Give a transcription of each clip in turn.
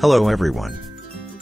Hello everyone.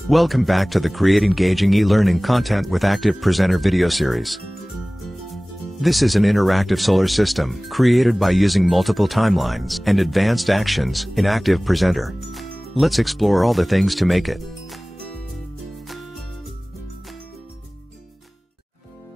Welcome back to the Create Engaging E-Learning Content with ActivePresenter video series. This is an interactive solar system created by using multiple timelines and advanced actions in ActivePresenter. Let's explore all the things to make it.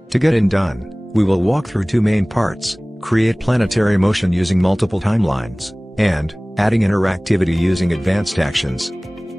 To get in done, we will walk through two main parts, create planetary motion using multiple timelines, and, adding interactivity using advanced actions.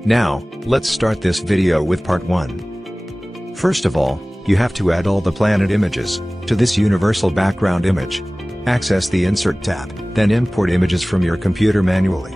Now, let's start this video with part 1. First of all, you have to add all the planet images, to this universal background image. Access the Insert tab, then import images from your computer manually.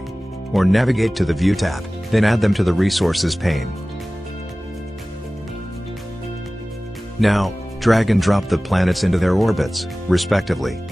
Or navigate to the View tab, then add them to the Resources pane. Now, drag and drop the planets into their orbits, respectively.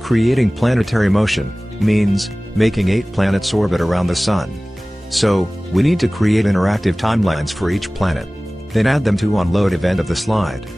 Creating planetary motion means making eight planets orbit around the Sun. So, we need to create interactive timelines for each planet. Then add them to on-load event of the slide.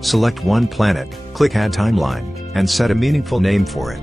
Select one planet, click Add Timeline, and set a meaningful name for it.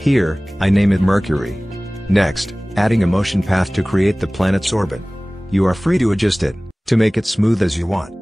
Here, I name it Mercury. Next, adding a motion path to create the planet's orbit. You are free to adjust it, to make it smooth as you want.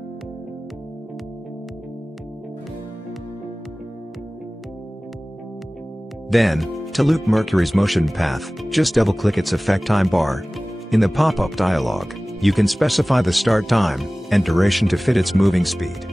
Then, to loop Mercury's motion path, just double-click its effect time bar. In the pop-up dialog, you can specify the start time and duration to fit its moving speed.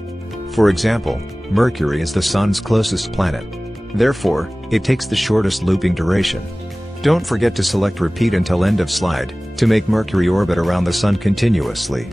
For example, Mercury is the Sun's closest planet. Therefore, it takes the shortest looping duration. Don't forget to select Repeat until end of slide, to make Mercury orbit around the Sun continuously.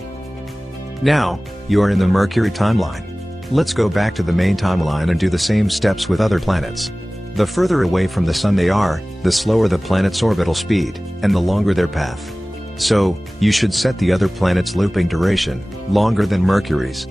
Now, you are in the Mercury timeline. Let's go back to the main timeline and do the same steps with other planets. The further away from the Sun they are, the slower the planet's orbital speed, and the longer their path. So, you should set the other planet's looping duration, longer than Mercury's.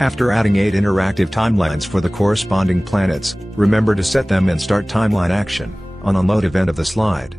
After adding 8 interactive timelines for the corresponding planets, remember to set them and Start Timeline Action, on Unload event of the slide.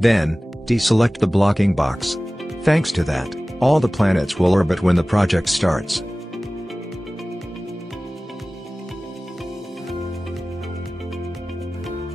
Then, deselect the blocking box. Thanks to that, all the planets will orbit when the project starts.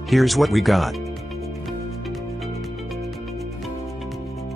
Here's what we got.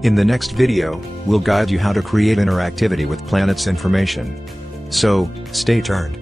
In the next video, we'll guide you how to create interactivity with planets information. So, stay tuned.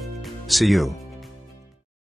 See you.